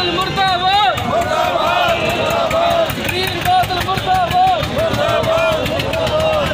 ਬਾਦਲ ਮੁਰਦਾਬਾਦ। ਮੁਰਦਾਬਾਦ ਮੁਰਦਾਬਾਦ ਵੀਰ ਬਾਦਲ ਮੁਰਦਾਬਾਦ। ਮੁਰਦਾਬਾਦ। ਮੁਰਦਾਬਾਦ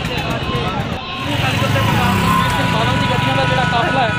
ਬਾਲਾਂ ਦੀ ਗੱਡੀਆਂ ਦਾ ਜਿਹੜਾ ਕਾਫਲਾ ਹੈ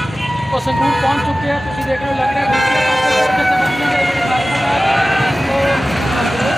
ਉਹ ਸੰਗਰੂਰ ਪਹੁੰਚ ਚੁੱਕਿਆ ਤੁਸੀਂ ਦੇਖ ਰਹੇ ਹੋ ਲੱਗ ਰਿਹਾ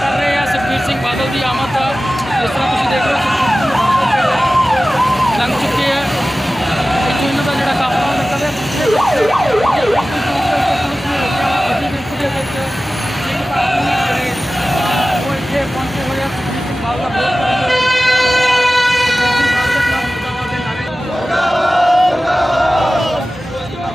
ਕਰ ਰਹੇ ਆ ਸੁਖਬੀਰ ਸਿੰਘ ਬਾਦਲ ਦੀ ਆਮਦ ਦਾ ਜਿਸ ਤਰ੍ਹਾਂ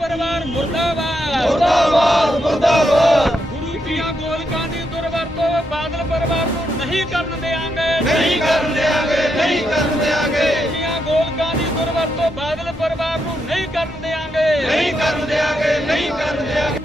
ਪਰਿਵਾਰ ਮੁਰਦਾਬਾਦ। ਮੁਰਦਾਬਾਦ ਮੁਰਦਾਬਾਦ। ਗੁਰੂ ਪੀਆਂ ਗੋਲਕਾਂ ਦੀ ਦੁਰਵਰਤੋਂ ਬਾਦਲ ਪਰਿਵਾਰ ਨੂੰ ਨਹੀਂ ਕਰਨ ਦੇਵਾਂਗੇ ਨਹੀਂ ਕਰਨ ਦੇਵਾਂਗੇ ਨਹੀਂ ਕਰਨ ਦੇਵਾਂਗੇ ਪੀਆਂ ਗੋਲਕਾਂ ਦੀ ਦੁਰਵਰਤੋਂ ਬਾਦਲ ਪਰਿਵਾਰ ਨੂੰ ਨਹੀਂ ਕਰਨ ਦੇਵਾਂਗੇ ਨਹੀਂ ਕਰਨ ਦੇਵਾਂਗੇ ਨਹੀਂ ਕਰਨ ਦੇਵਾਂਗੇ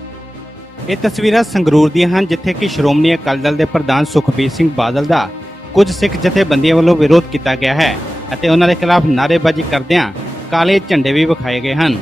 ਇਹ ਤਸਵੀਰਾਂ ਸੰਗਰੂਰ ਦੀਆਂ ਹਨ ਜਿੱਥੇ ਕਿ ਸ਼੍ਰੋਮਣੀ ਅਕਾਲੀ ਦਲ ਦੇ ਪ੍ਰਧਾਨ ਸੁਖਬੀਰ ਸਿੰਘ ਬਾਦਲ ਦਾ ਕੁਝ ਸਿੱਖ ਜਥੇਬੰਦੀਆਂ ਵੱਲੋਂ ਵਿਰੋਧ ਕੀਤਾ ਗਿਆ ਹੈ ਅਤੇ ਉਹਨਾਂ ਦੇ ਖਿਲਾਫ ਨਾਅਰੇਬਾਜ਼ੀ ਕਰਦਿਆਂ ਕਾਲੇ ਝੰਡੇ ਵੀ ਵਿਖਾਏ ਗਏ ਹਨ।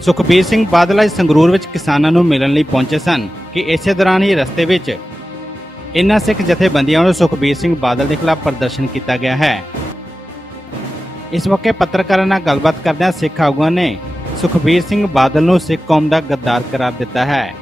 ਸੁਖਬੀਰ ਸਿੰਘ ਬਾਦਲ ਅੱਜ ਸੰਗਰੂਰ ਵਿੱਚ ਕਿਸਾਨਾਂ ਨੂੰ ਮਿਲਣ ਲਈ ਪਹੁੰਚੇ ਸਨ ਕਿ ਇਸੇ ਦੌਰਾਨ ਹੀ ਰਸਤੇ ਵਿੱਚ ਇਨ੍ਹਾਂ ਸਿੱਖ ਜਥੇਬੰਦੀਆਂ ਵੱਲੋਂ ਸੁਖਬੀਰ ਸਿੰਘ ਬਾਦਲ ਦੇ ਖਿਲਾਫ ਪ੍ਰਦਰਸ਼ਨ ਕੀਤਾ ਗਿਆ ਹੈ। ਇਸ ਮੌਕੇ ਪੱਤਰਕਾਰਾਂ ਨਾਲ ਗੱਲਬਾਤ ਕਰਦਿਆਂ ਸਿੱਖ ਆਗੂਆਂ ਨੇ ਸੁਖਬੀਰ ਸਿੰਘ ਬਾਦਲ ਨੂੰ ਸਿੱਖ ਕੌਮ ਦਾ ਗੱਦਾਰ ਕਰਾਰ ਦਿੱਤਾ ਹੈ।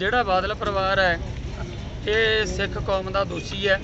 ਜਿਹੜਾ ਬਾਦਲ ਪਰਿਵਾਰ ਹੈ, ਇਹ ਸਿੱਖ ਕੌਮ ਦਾ ਦੋਸ਼ੀ ਹੈ।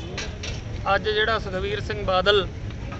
ਅੱਜ ਜਿਹੜਾ ਸੁਖਵੀਰ ਸਿੰਘ ਬਾਦਲ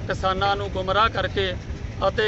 ਕਿਸਾਨਾਂ ਨੂੰ ਗੁੰਮਰਾਹ ਕਰਕੇ ਅਤੇ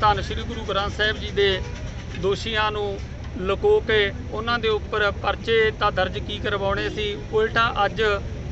ਧੰਨ ਸ੍ਰੀ ਗੁਰੂ ਗ੍ਰੰਥ ਸਾਹਿਬ ਜੀ ਦੇ ਦੋਸ਼ੀਆਂ ਨੂੰ ਲੁਕੋ ਕੇ ਉਹਨਾਂ ਦੇ ਉੱਪਰ ਪਰਚੇ ਤਾਂ ਦਰਜ ਕੀ ਕਰਵਾਉਣੇ ਸੀ, ਉਲਟਾ ਅੱਜ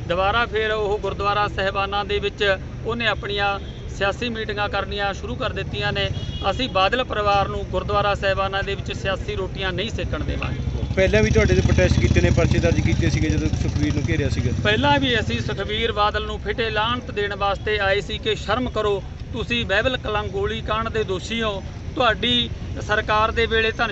ਦੁਬਾਰਾ ਫਿਰ ਉਹ ਗੁਰਦੁਆਰਾ ਸਹਿਬਾਨਾਂ ਦੇ ਵਿੱਚ ਉਹਨੇ ਆਪਣੀਆਂ ਸਿਆਸੀ ਮੀਟਿੰਗਾਂ ਕਰਨੀਆਂ ਸ਼ੁਰੂ ਕਰ ਦਿੱਤੀਆਂ ਨੇ। ਅਸੀਂ ਬਾਦਲ ਪਰਿਵਾਰ ਨੂੰ ਗੁਰਦੁਆਰਾ ਸਹਿਬਾਨਾਂ ਦੇ ਵਿੱਚ ਸਿਆਸੀ ਰੋਟੀਆਂ ਨਹੀਂ ਸੇਕਣ ਦੇਵਾਂਗੇ। ਪਹਿਲਾਂ ਵੀ ਤੁਹਾਡੇ ਤੇ ਪ੍ਰੋਟੈਸਟ ਕੀਤੇ ਨੇ ਪਰਚੇ ਦਰਜ ਕੀਤੇ ਸੀਗੇ ਜਦੋਂ ਸੁਖਵੀਰ ਨੂੰ ਘੇਰਿਆ ਸੀਗਾ। ਪਹਿਲਾਂ ਵੀ ਅਸੀਂ ਸੁਖਬੀਰ ਬਾਦਲ ਨੂੰ ਫਿੱਟੇ ਲਾਹਨਤ ਦੇਣ ਵਾਸਤੇ ਆਏ ਸੀ ਕਿ ਸ਼ਰਮ ਕਰੋ ਤੁਸੀਂ ਬਹਿਬਲ ਕਲੰਗ ਗੋਲੀ ਕਾਂਡ ਦੇ ਦੋਸ਼ੀ ਹੋ। ਤੁਹਾਡੀ ਸਰਕਾਰ ਦੇ ਵੇਲੇ ਧੰਨ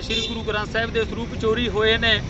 ਸ਼੍ਰੀ ਗੁਰੂ ਗ੍ਰੰਥ ਸਾਹਿਬ ਦੇ ਸਰੂਪ ਚੋਰੀ ਹੋਏ ਨੇ।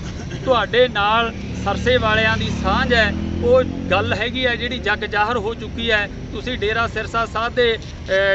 ਤੁਹਾਡੇ ਨਾਲ ਸਰਸੇ ਵਾਲਿਆਂ ਦੀ ਸਾਂਝ ਹੈ। ਉਹ ਗੱਲ ਹੈਗੀ ਹੈ ਜਿਹੜੀ ਜੱਗ ਜ਼ਾਹਰ ਹੋ ਚੁੱਕੀ ਹੈ। ਤੁਸੀਂ ਡੇਰਾ ਸਿਰਸਾ ਸਾਹਿਬ ਦੇ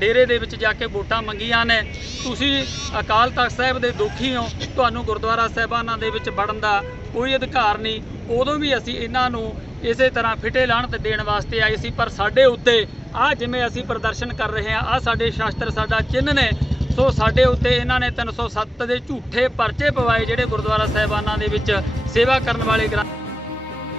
ਡੇਰੇ ਦੇ ਵਿੱਚ ਜਾ ਕੇ ਵੋਟਾਂ ਮੰਗੀਆਂ ਨੇ। ਤੁਸੀਂ ਅਕਾਲ ਤਖਤ ਸਾਹਿਬ ਦੇ ਦੁਖੀ ਹੋ। ਤੁਹਾਨੂੰ ਗੁਰਦੁਆਰਾ ਸਾਹਿਬਾਨਾਂ ਦੇ ਵਿੱਚ ਵੜਨ ਦਾ ਕੋਈ ਅਧਿਕਾਰ ਨਹੀਂ। ਉਦੋਂ ਵੀ ਅਸੀਂ ਇਹਨਾਂ ਨੂੰ ਇਸੇ ਤਰ੍ਹਾਂ ਫਿਟੇ ਫਿੱਟੇ 'ਤੇ ਦੇਣ ਵਾਸਤੇ ਆਏ ਸੀ, ਪਰ ਸਾਡੇ ਉੱਤੇ ਆ ਜਿਵੇਂ ਅਸੀਂ ਪ੍ਰਦਰਸ਼ਨ ਕਰ ਰਹੇ ਹਾਂ, ਆ ਸਾਡੇ ਸ਼ਾਸਤਰ ਸਾਡਾ ਚਿੰਨ੍ਹ ਨੇ। ਸੋ ਸਾਡੇ ਉੱਤੇ ਇਹਨਾਂ ਨੇ 307 ਦੇ ਝੂਠੇ ਪਰਚੇ ਪਵਾਏ, ਜਿਹੜੇ ਗੁਰਦੁਆਰਾ ਸਾਹਿਬਾਨਾਂ ਦੇ ਵਿੱਚ ਸੇਵਾ ਕਰਨ ਵਾਲੇ ਗ੍ਰੰਥ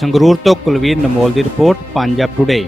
ਸੰਗਰੂਰ ਤੋਂ ਕੁਲਵੀਰ ਨਮੋਲ ਦੀ ਰਿਪੋਰਟ ਪੰਜਾਬ ਟੁਡੇ